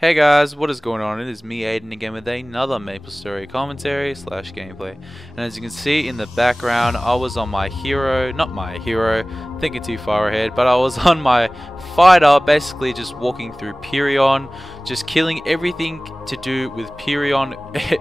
Hey guys, what is going on? It is me Aiden again with another Maple Story commentary slash gameplay. And as you can see in the background, I was on my hero, not my hero, thinking too far ahead, but I was on my fighter, basically just walking through Perion, just killing everything to do with Perion,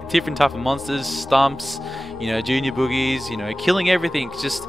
different type of monsters, stumps, you know, junior boogies, you know, killing everything, just,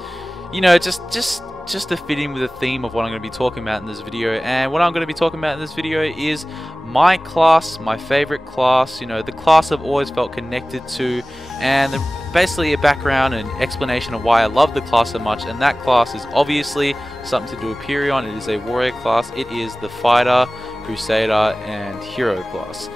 you know, just, just just to fit in with the theme of what I'm going to be talking about in this video. And what I'm going to be talking about in this video is my class, my favorite class, you know, the class I've always felt connected to, and basically a background and explanation of why I love the class so much. And that class is obviously something to do with Perion. It is a warrior class. It is the fighter, crusader, and hero class.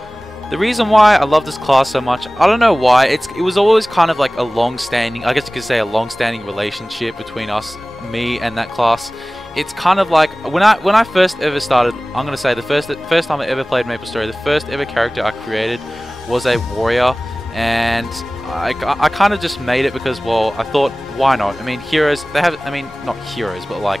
The reason why I love this class so much, I don't know why, it's it was always kind of like a long-standing, I guess you could say a long-standing relationship between us, me and that class. It's kind of like when I when I first ever started, I'm gonna say the first first time I ever played Maple Story, the first ever character I created was a warrior, and I, I kind of just made it because well I thought why not? I mean heroes they have I mean not heroes but like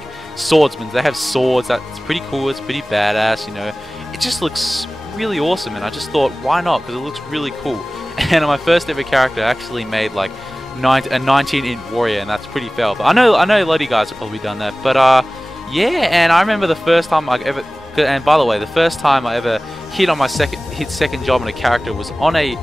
swordsmen they have swords that's pretty cool it's pretty badass you know it just looks really awesome and I just thought why not? Because it looks really cool. And my first ever character actually made like a 19 inch warrior and that's pretty fail but I know I know a lot of guys have probably done that but uh yeah and I remember the first time I ever and by the way the first time I ever hit on my second hit second job on a character was on a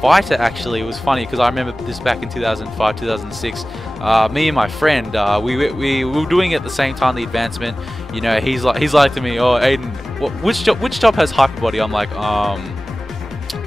fighter actually. It was funny because I remember this back in 2005 2006 uh, me and my friend uh, we, we, we were doing it at the same time the advancement. You know he's like he's like to me oh Aiden which job which job has hyper body? I'm like um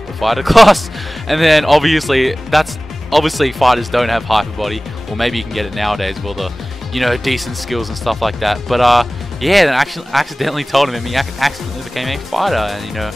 the fighter class. And then obviously that's obviously fighters don't have hyper body. Or maybe you can get it nowadays with the you know decent skills and stuff like that. But uh yeah then actually accidentally told him and he accidentally became a fighter. And you know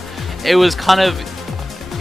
it was kind of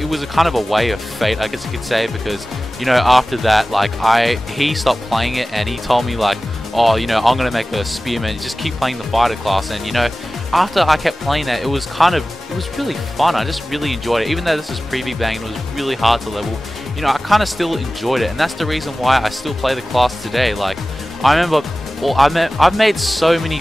it was a kind of a way of fate, I guess you could say, because you know after that, like I he stopped playing it and he told me like, oh, you know, I'm gonna make a spearman. Just keep playing the fighter class, and you know, after I kept playing that, it was kind of it was really fun. I just really enjoyed it, even though this is pre bang and it was really hard to level. You know, I kind of still enjoyed it, and that's the reason why I still play the class today. Like, I remember, well, I met, I've made so many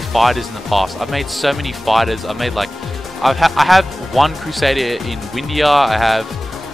fighters in the past. I've made so many fighters. I made like I've ha I have one Crusader in Windia. I have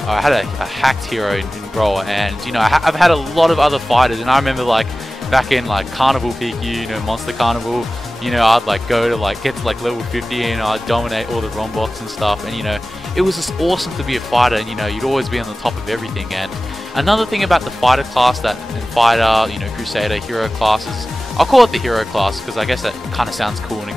I had a, a hacked hero in, in and you know I have had a lot of other fighters, and I remember like back in like Carnival PQ, you know Monster Carnival, you know I'd like go to like get to like level 50 and I'd dominate all the rombots and stuff, and you know it was just awesome to be a fighter, and you know you'd always be on the top of everything. And another thing about the fighter class that fighter, you know Crusader, hero classes, I'll call it the hero class because I guess that kind of sounds cool and it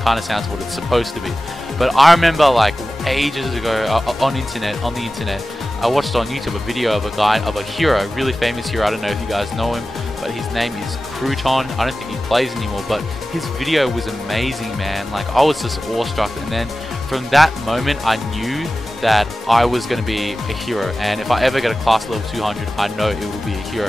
kind of sounds what it's supposed to be. But I remember like ages ago uh, on internet, on the internet, I watched on YouTube a video of a guy, of a hero, really famous hero. I don't know if you guys know him, but his name is Crouton. I don't think he plays anymore, but his video was amazing, man. Like I was just awestruck, and then from that moment, I knew that I was going to be a hero. And if I ever get a class level 200, I know it will be a hero.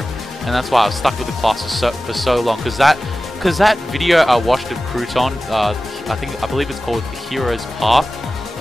And that's why I was stuck with the class for so, for so long, because that because that video I watched of Crouton, uh, I think I believe it's called Hero's Path.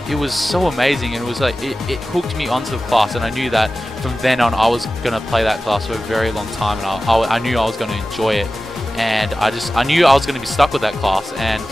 It was so amazing, and it was like it, it, hooked me onto the class, and I knew that from then on I was gonna play that class for a very long time, and I, I, I knew I was gonna enjoy it, and I just I knew I was gonna be stuck with that class, and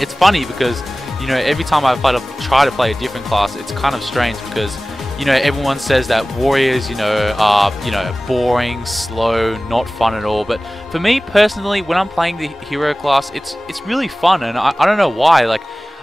it's funny because you know every time I try to try to play a different class, it's kind of strange because you know, everyone says that warriors, you know, are, you know, boring, slow, not fun at all. But for me personally, when I'm playing the hero class, it's it's really fun, and I, I don't know why. Like,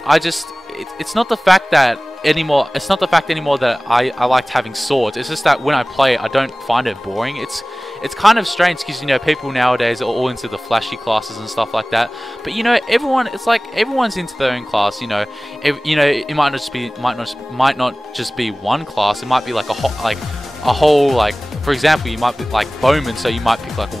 I just, it, it's not the fact that anymore. It's not the fact anymore that I, I liked having swords. It's just that when I play I don't find it boring. It's it's kind of strange because you know people nowadays are all into the flashy classes and stuff like that. But you know everyone, it's like everyone's into their own class. You know, if, you know it might not just be might not might not just be one class. It might be like a whole like a whole like for example you might be like bowmen so you might pick like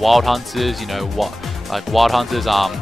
wild hunters you know what like wild hunters um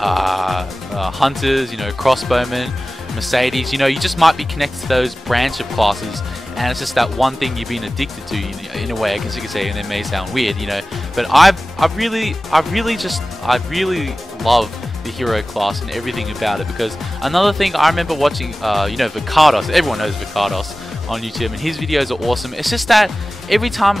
uh, uh, hunters you know crossbowmen Mercedes, you know, you just might be connected to those branch of classes and it's just that one thing you've been addicted to in a way, I guess you could say, and it may sound weird, you know, but I've, I've really, I really just, I really love the hero class and everything about it because another thing I remember watching, uh, you know, Vicados, everyone knows Vicados, on YouTube, and his videos are awesome. It's just that every time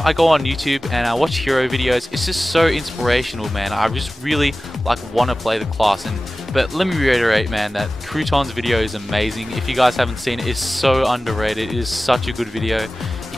I go on YouTube and I watch hero videos, it's just so inspirational, man. I just really like want to play the class, and but let me reiterate, man, that Crouton's video is amazing. If you guys haven't seen it, it's so underrated. It is such a good video.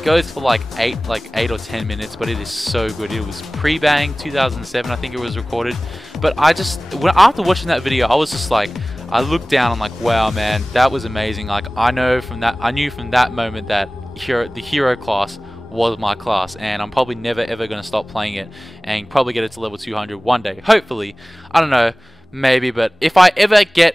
It goes for like eight, like eight or ten minutes, but it is so good. It was pre-bang 2007, I think it was recorded. But I just, after watching that video, I was just like, I looked down. I'm like, wow, man, that was amazing. Like I know from that, I knew from that moment that hero, the hero class was my class and I'm probably never ever going to stop playing it and probably get it to level 200 one day hopefully I don't know maybe, but if I ever get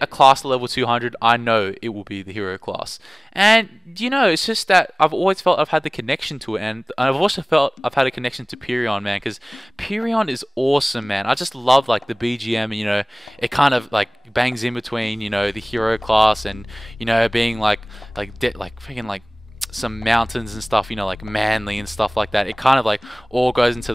a class level 200, I know it will be the hero class. And, you know, it's just that I've always felt I've had the connection to it, and I've also felt I've had a connection to Perion, man, because Perion is awesome, man. I just love, like, the BGM, you know, it kind of, like, bangs in between, you know, the hero class and, you know, being, like, like, like, freaking, like, some mountains and stuff, you know, like manly and stuff like that. It kind of like all goes into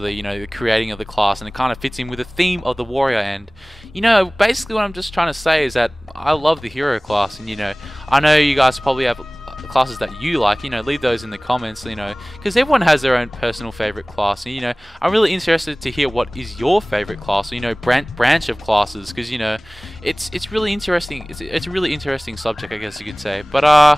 the, you know, the creating of the class and it kind of fits in with the theme of the warrior. And, you know, basically what I'm just trying to say is that I love the hero class and, you know, I know you guys probably have classes that you like, you know, leave those in the comments, you know, because everyone has their own personal favorite class. And, you know, I'm really interested to hear what is your favorite class, or you know, branch, branch of classes, because, you know, it's it's really interesting. It's, it's a really interesting subject, I guess you could say. But, uh,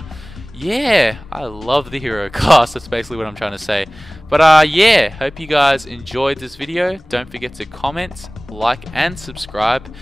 yeah, I love the hero class. That's basically what I'm trying to say. But uh, yeah, hope you guys enjoyed this video. Don't forget to comment, like, and subscribe.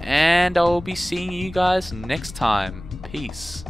And I will be seeing you guys next time. Peace.